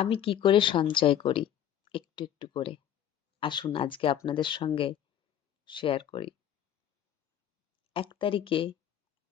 আমি কি করে সঞ্চয় করি? একটু একটু করে। আসুন, আজকে আপনাদের সঙ্গে শেয়ার করি। এক তারিখে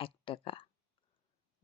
এক টাকা,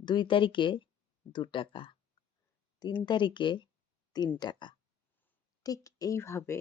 দুই তারিখে দু টাকা, তিন তারিখে তিন টাকা। ঠিক এইভাবে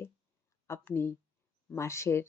আপনি মাসের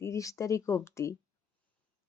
তিরিশ তারিখ অবধি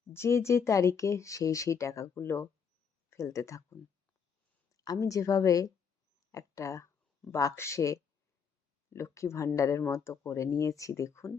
যে যে তারিখে সেই সেই টাকাগুলো ফেলতে থাকুন। আমি যেভাবে একটা বাক্সে লক্ষ্মী ভাণ্ডারের মতো করে নিয়েছি, দেখুন।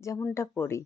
যেমনটা করি।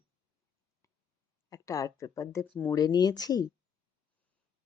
একটা আর্ট পেপার দিয়ে মুড়ে নিয়েছি।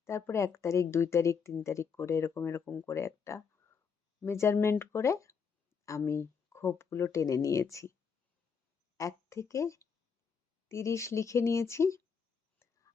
তারপরে এক তারিখ, দুই তারিখ, তিন তারিখ করে এরকম এরকম করে একটা মেজারমেন্ট করে আমি খোপগুলো টেনে নিয়েছি। এক থেকে তিরিশ লিখে নিয়েছি।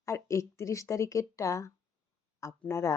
আর একত্রিশ তারিখেরটা আপনারা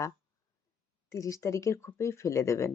তিরিশ তারিখের খোপেই ফেলে দেবেন।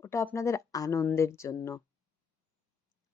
ওটা আপনাদের আনন্দের জন্য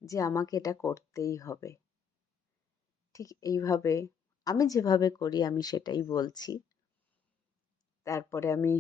যে আমাকে এটা করতেই হবে। ঠিক এইভাবে আমি যেভাবে করি আমি সেটাই বলছি। তারপরে আমি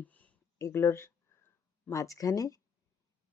এগুলোর মাঝখানে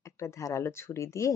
একটা ধারালো ছুরি দিয়ে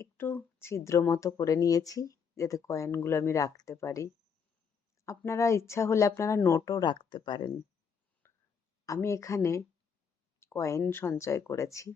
একটু ছিদ্র মতো করে নিয়েছি যাতে কয়েনগুলো আমি রাখতে পারি। আপনারা ইচ্ছা হলে আপনারা নোটও রাখতে পারেন। আমি এখানে কয়েন সঞ্চয় করেছি।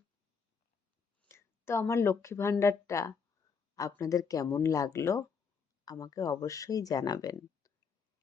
তো আমার লক্ষ্মী ভাণ্ডারটা আপনাদের কেমন লাগল? আমাকে অবশ্যই জানাবেন।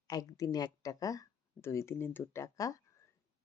একদিনে এক টাকা, দুই দিনে দু টাকা,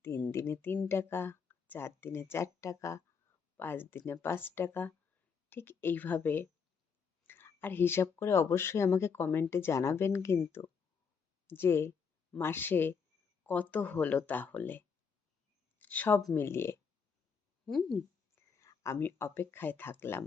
তিন দিনে তিন টাকা, চার দিনে চার টাকা, পাঁচ দিনে পাঁচ টাকা, ঠিক এইভাবে। আর হিসাব করে অবশ্যই আমাকে কমেন্টে জানাবেন কিন্তু যে মাসে কত হলো তাহলে। সব মিলিয়ে। হুম? আমি অপেক্ষায় থাকলাম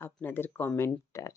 আপনাদের কমেন্টটার।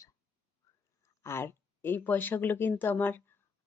আর এই পয়সাগুলো কিন্তু আমার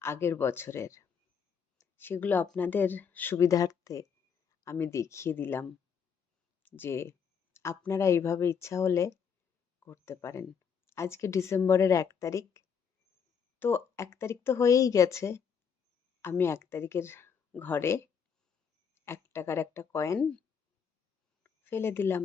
আগের বছরের। সেগুলো আপনাদের সুবিধার্থে আমি দেখিয়ে দিলাম যে আপনারা এইভাবে ইচ্ছা হলে করতে পারেন। আজকে ডিসেম্বরের এক তারিখ। তো এক তারিখ তো হয়েই গেছে। আমি এক তারিখের ঘরে এক টাকার একটা কয়েন ফেলে দিলাম।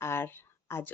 আর আজ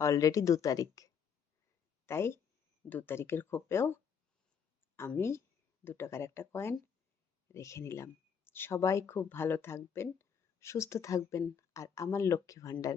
অলরেডি দু তারিখ। তাই দু তারিখের খোপেও আমি দু টাকার একটা কয়েন রেখে নিলাম। সবাই খুব ভালো থাকবেন, সুস্থ থাকবেন, আর আমার লক্ষ্মী ভাণ্ডার